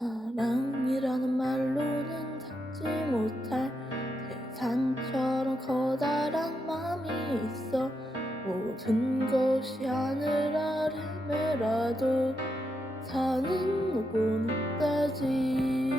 사랑이라는 말로는 담지 못할 태산처럼 커다란 마음이 있어 모든 것이 하늘 아래 매라도 사는 누구는 없다지.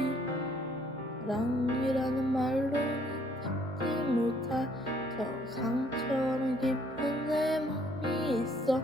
사랑이라는 말로는 담지 못할 저 강처럼 깊은 내 마음이 있어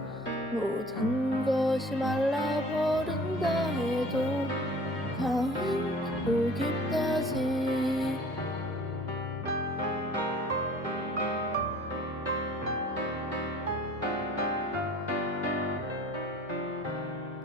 모든 것이 말라버린다 해도 고 깊다지.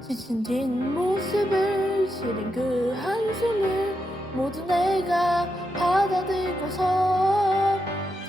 지친 뒷모습을 시린 그 한숨을 모두 내가 받아들고서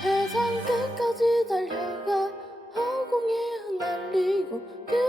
세상 끝까지 달려가 허공에 흩날리고 그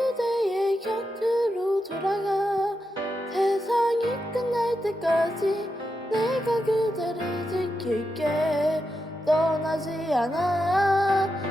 끝날 때까지 내가 그대를 지킬게. 떠나지 않아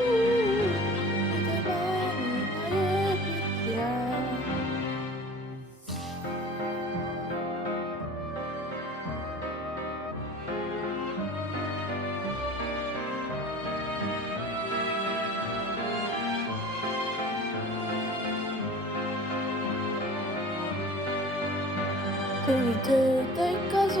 불이 들 때까지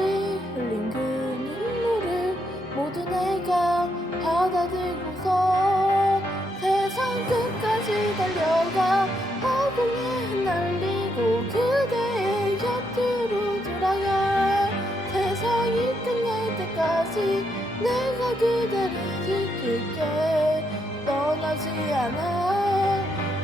흘린 그 눈물을 모두 내가 받아들고서 세상 끝까지 달려가 허공에 흩날리고 그대의 곁으로 돌아가 세상이 끝날 때까지 내가 그대를 지킬게. 떠나지 않아.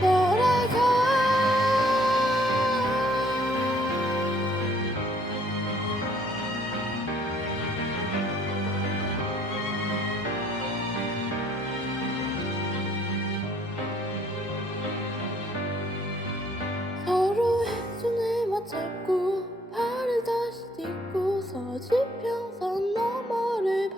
날아가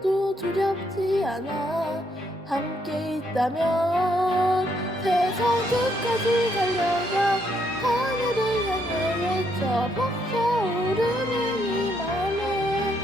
무엇도 두렵지 않아. 함께 있다면 세상 끝까지 달려가 하늘을 향해 외쳐 벅차오르는 이 맘에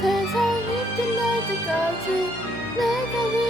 세상이 끝날 때까지 내가 그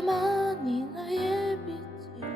그대만이 나의 빛이야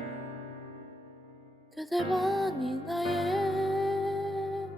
그대만이 나의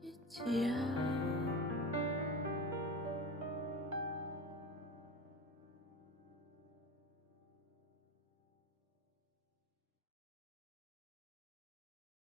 빛이야